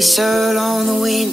whistle on the wind,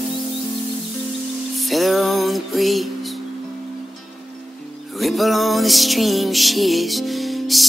feather on the breeze, ripple on the stream. She is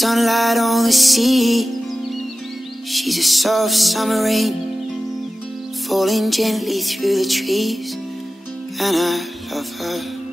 sunlight on the sea. She's a soft summer rain falling gently through the trees, and I love her.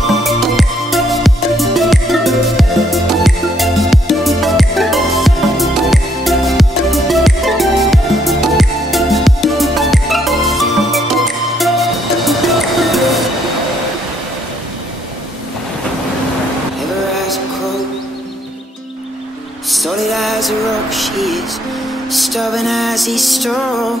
Solid as a rock. She is stubborn as a stone.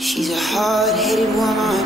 She's a hard-headed woman,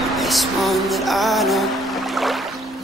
the best one that I know,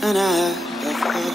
and I love her.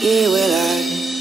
Yeah, well,